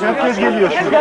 Herkes geliyor şimdi.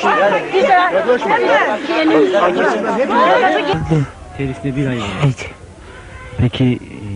Şey Arkasından hep Terifine bir ay oldu. Peki e,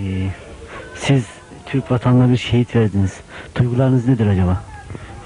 siz Türk vatanına bir şehit verdiniz. Duygularınız nedir acaba?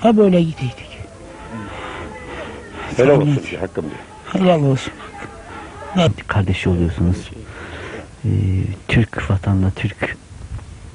Ha böyle gideydik. Helal olsun hakkım değil. Helal olsun. Kardeşi oluyorsunuz. E, Türk vatanına, Türk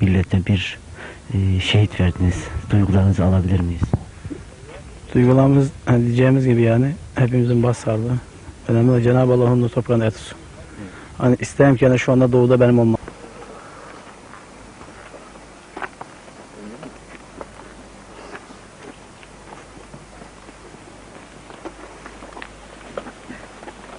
milletine bir e, şehit verdiniz. Duygularınızı alabilir miyiz? Duygularımız hani diyeceğimiz gibi yani hepimizin baş sağlığı. Önemli olan Cenab-ı Allah'ın da toprağına et olsun. Hani yani şu anda doğuda benim olmam.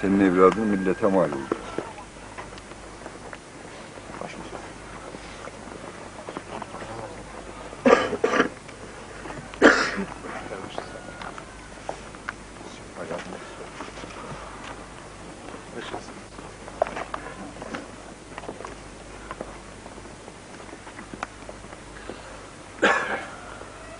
Senin evladın millete mal oldu.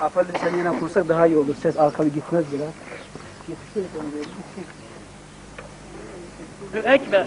Afalli sen yine kursak daha iyi olur. Ses arkalı gitmez biraz. Yetiştirdik onu böyle. أكبر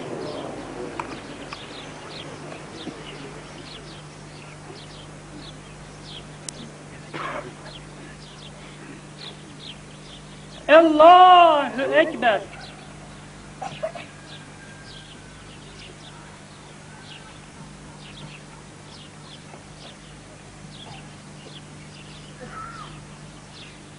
الله أكبر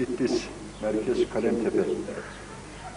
Bitlis, Merkez Kalemtepe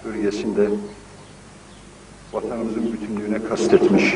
bölgesinde vatanımızın bütünlüğüne kastetmiş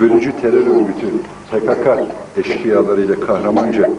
bölücü terör örgütü PKK eşkıyalarıyla kahramanca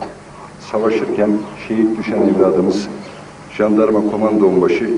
savaşırken şehit düşen evladımız Jandarma Komando Onbaşı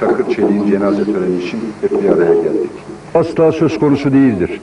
Çakır Çelik'in cenaze töreni için hep bir araya geldik. Asla söz konusu değildir.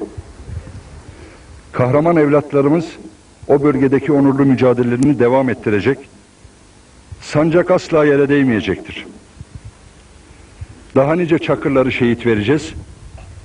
Kahraman evlatlarımız o bölgedeki onurlu mücadelelerini devam ettirecek. Sancak asla yere değmeyecektir. Daha nice çakırları şehit vereceğiz.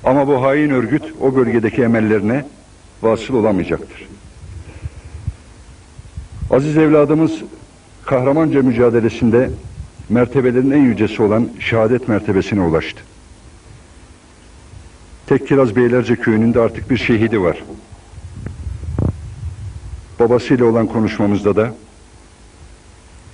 Ama bu hain örgüt o bölgedeki emellerine vasıl olamayacaktır. Aziz evladımız kahramanca mücadelesinde mertebelerin en yücesi olan şehadet mertebesine ulaştı. Tekkiraz Beylerce köyünün de artık bir şehidi var. Babasıyla olan konuşmamızda da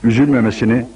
üzülmemesini,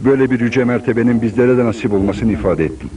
böyle bir yüce mertebenin bizlere de nasip olmasını ifade ettim.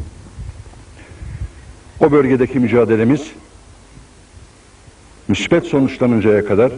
O bölgedeki mücadelemiz müspet sonuçlanıncaya kadar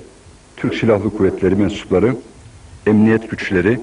Türk Silahlı Kuvvetleri mensupları, emniyet güçleri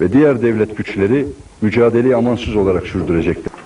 ve diğer devlet güçleri mücadeleyi amansız olarak sürdürecektir.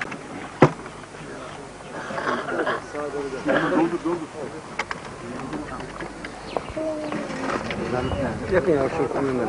Yakın ya şu kumyanları.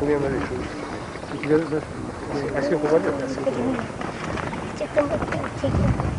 Kumyanları şu. Gidiyoruz da. Eski kumar yok. Eski kumar. Çıkın bakın. Çekin.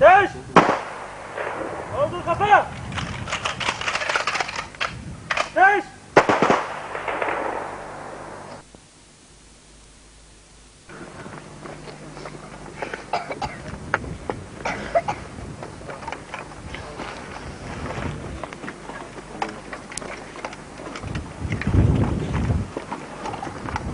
Geç! Oldu kafa! Geç!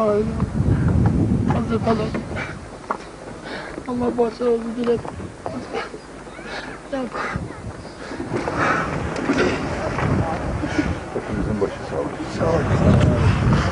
Beş. Hazır kalın. Allah başarılı dilerim. Hepimizin başı sağ olsun.